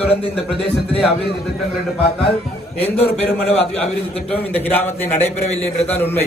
தொடர்ந்து இந்த பிரதேசத்திலே அபிவிருத்தி திட்டங்கள் என்று பார்த்தால் எந்த ஒரு பெருமளவு அபிவிருத்தி திட்டமும் இந்த கிராமத்தில் நடைபெறவில்லை என்றுதான் உண்மை.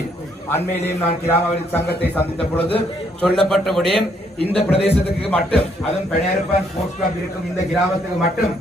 அண்மையிலேயும் நான் கிராம அபிவிருத்தி சங்கத்தை சந்தித்த பொழுது சொல்லப்பட்ட விடயம் இந்த பிரதேசத்துக்கு மட்டும் அதுவும் பெண்ணாயிரப்பான் ஸ்போர்ட்ஸ் கிளப் இருக்கும் இந்த கிராமத்துக்கு மட்டும்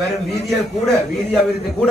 வெறும் வீதியில் கூட வீதி அபிவிருத்தி கூட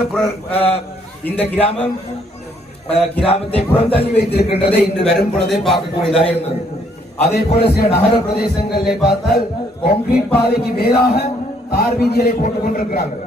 இந்த கிராமம் கிராமத்தை புறந்தள்ளி வைத்திருக்கின்றதை இன்று வரும் பொழுதே பார்க்கக்கூடியதாக இருந்தது. அதே போல சில நகர பிரதேசங்களிலே பார்த்தால் கான்கிரீட் பாதைக்கு மேலாக தார் வீதிகளை போட்டுக் கொண்டிருக்கிறார்கள்.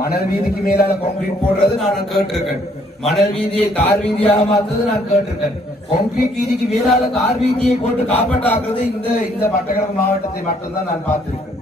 மணல் வீதிக்கு மேலால கான்கிரீட் போடுறது நான் கேட்டிருக்கேன். மணல் வீதியை தார் வீதியாக மாத்துறது நான் கேட்டிருக்கேன். கான்கிரீட் வீதிக்கு மேலால தார் வீதியை போட்டு காப்பாற்றாக்குறது இந்த இந்த மட்டக்களப்பு மாவட்டத்தை மட்டும்தான் நான் பார்த்திருக்கேன்.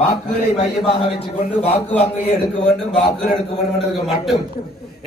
வாக்குகளை மையமாக வச்சுக்கொண்டு வாக்கு வாங்கையை எடுக்க வேண்டும் வாக்குகள் எடுக்க வேண்டும் என்றதுக்கு மட்டும்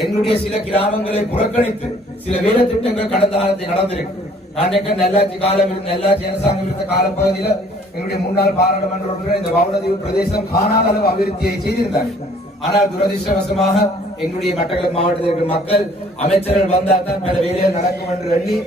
எங்களுடைய சில கிராமங்களை புறக்கணித்து சில வேலை திட்டங்கள் கடந்த காலத்தில் நடந்திருக்கு. நான் நெல்லாச்சி காலம் இருந்த நெல்லாச்சி அரசாங்கம் இருந்த காலப்பகுதியில் எங்களுடைய முன்னாள் பாராளுமன்ற உறுப்பினர் இந்த வவுனதீவு பிரதேசம் காணாத அளவு அபிவிருத்தியை செய்திருந்தாங்க ஆனால் துரதிருஷ்டவசமாக எங்களுடைய மட்டக்களப்பு மாவட்டத்தில் இருக்கிற மக்கள் அமைச்சர்கள் வந்தால் தான் பல வேலைகள் நடக்கும் என்று எண்ணி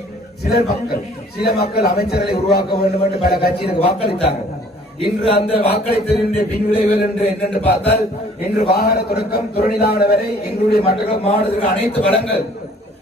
சிலர் மக்கள் சில மக்கள் அமைச்சர்களை உருவாக்க வேண்டும் என்று பல கட்சிகளுக்கு வாக்களித்தார்கள். இன்று அந்த வாக்களித்ததினுடைய பின் விளைவுகள் என்று என்னென்று பார்த்தால் இன்று வாகன தொடக்கம் துறநிலான வரை எங்களுடைய மட்டக்களப்பு மாவட்டத்தில் அனைத்து வளங்கள்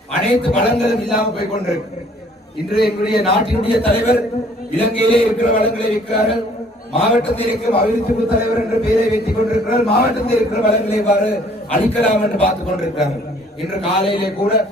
அனைத்து வளங்களும் இல்லாமல் போய் கொண்டிருக்கு. இன்று எங்களுடைய நாட்டினுடைய தலைவர் இலங்கையிலே இருக்கிற வளங்களை விற்கிறார்கள். மாவட்டத்தில் இருக்கிற அபிவிருத்தி தலைவர் என்ற பெயரை வைத்துக் கொண்டிருக்கிறார். மாவட்டத்தில் இருக்கிற வளங்களை எவ்வாறு அளிக்கலாம் என்று பார்த்துக் கொண்டிருக்கிறார்கள். இன்று காலையிலே கூட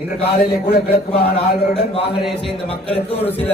இன்று காலையிலே கூட கிழக்கு மாகாண ஆளுநருடன் வாகனையை சேர்ந்த மக்களுக்கு ஒரு சில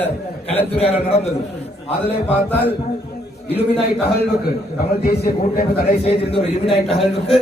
கலந்துரையாடல் நடந்தது. அதிலே பார்த்தால் இலுமினாய் தகவலுக்கு தமிழ் தேசிய கூட்டமைப்பு தடை செய்திருந்த ஒரு இலுமினாய் தகவலுக்கு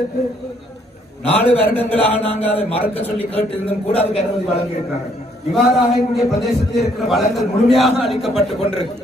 நாலு வருடங்களாக நாங்கள் அதை மறக்க சொல்லி கேட்டிருந்தும் கூட அதுக்கு அனுமதி வழங்கியிருக்கிறார்கள். இவ்வாறாக எங்களுடைய பிரதேசத்தில் இருக்கிற வளங்கள் முழுமையாக அளிக்கப்பட்டுக் கொண்டிருக்கு.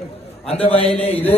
அந்த வகையிலே இது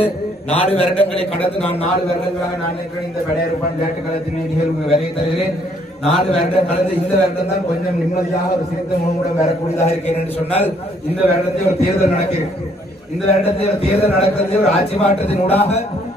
நாலு வருடங்களை கடந்து நான் நாலு வருடங்களாக நான் இந்த விளையாடுபான் விளையாட்டு களத்தின் நிகழ்வு வரை தருகிறேன். நாலு வருடம் கடந்து இந்த வருடம் தான் கொஞ்சம் நிம்மதியாக ஒரு சிறந்த முன்முடன் வரக்கூடியதாக இருக்கேன் என்று சொன்னால் இந்த வருடத்தில் ஒரு தேர்தல் நடக்கிறது இந்த வருடத்தில் ஒரு தேர்தல் நடக்கிறது ஒரு ஆட்சி மாற்றத்தின் ஊடாக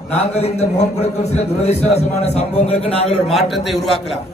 நாங்கள் இந்த முகம் கொடுக்கும் சில துரதிருஷ்டவசமான சம்பவங்களுக்கு நாங்கள் ஒரு மாற்றத்தை உருவாக்கலாம்.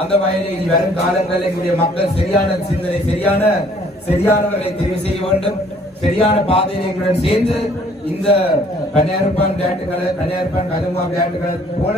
அந்த வகையில் இனி வரும் காலங்களில் எங்களுடைய மக்கள் சரியான சிந்தனை சரியான சரியானவர்களை தெரிவு செய்ய வேண்டும். சரியான பாதையில் எங்களுடன் சேர்ந்து இந்த கன்னியாகுமரி விளையாட்டுகளை கன்னியாகுமரி கதுமா விளையாட்டுகள் போல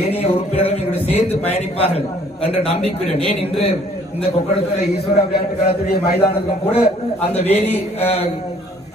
ஏனைய உறுப்பினர்களும் எங்களுடன் சேர்ந்து பயணிப்பார்கள் என்ற நம்பிக்கையுடன். ஏன் இன்று இந்த கொக்கடத்துல ஈஸ்வரா விளையாட்டு கழகத்துடைய மைதானத்திலும் கூட அந்த வேலி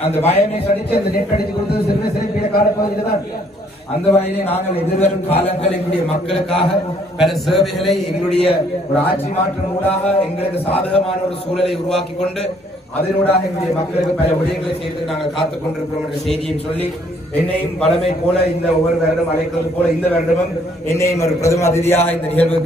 அந்த வயமை சடிச்சு அந்த நெட் அடிச்சு கொடுத்தது சிறுமை சிறப்பிய காலப்பகுதியில் தான் அந்த வகையிலே நாங்கள் எதிர்வரும் காலங்கள் எங்களுடைய மக்களுக்காக பல சேவைகளை எங்களுடைய ஒரு ஆட்சி மாற்றம் ஊடாக எங்களுக்கு சாதகமான ஒரு சூழலை உருவாக்கி கொண்டு அதனூடாக எங்களுடைய மக்களுக்கு பல விடயங்களை செய்து நாங்கள் காத்துக் கொண்டிருக்கிறோம் என்ற செய்தியும் சொல்லி என்னையும் பழமை போல இந்த ஒவ்வொரு வருடம் அழைத்தது போல இந்த வருடமும் என்னையும் ஒரு பிரதம அதிதியாக இந்த நிகழ்வு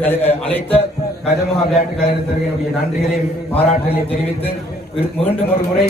அழைத்த கஜமகா விளையாட்டு கழகத்திற்கு நன்றிகளையும் பாராட்டுகளையும் தெரிவித்து மீண்டும் ஒரு முறை